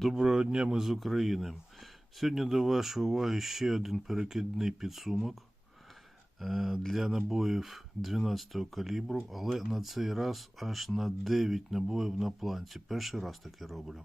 Доброго дня, ми з України. Сьогодні до вашої уваги ще один перекидний підсумок е, для набоїв 12-го калібру, але на цей раз аж на 9 набоїв на планці. Перший раз таке роблю.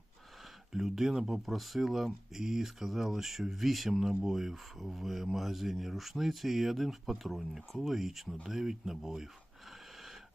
Людина попросила і сказала, що 8 набоїв в магазині рушниці і один в патроннику. Логічно, 9 набоїв.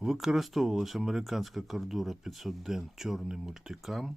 Використовувалася американська кордура 500 ден чорний мультикам.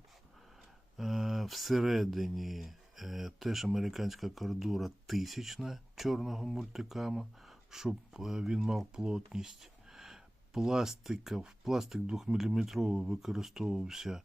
Е, Всередині е, теж американська кордура тисячна чорного мультикама, щоб е, він мав плотність. Пластиков, пластик 2-мм використовувався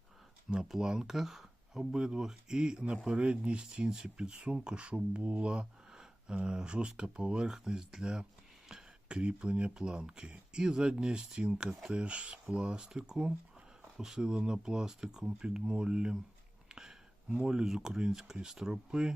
на планках обидвох і на передній стінці підсумка, щоб була жорстка поверхність для кріплення планки. І задня стінка теж з пластику, посилена пластиком під моллі. Молі з української стропи.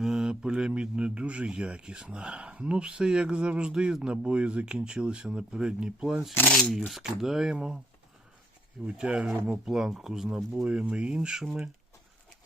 Е, Поліамідної дуже якісна. Ну, все як завжди. Набої закінчилися на передній планці. Ми її скидаємо і витягуємо планку з набоями іншими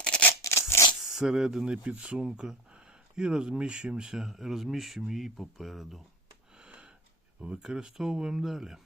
з середини підсумка і розміщуємо її попереду. Використовуємо далі.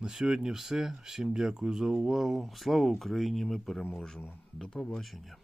На сьогодні все. Всім дякую за увагу. Слава Україні! Ми переможемо. До побачення.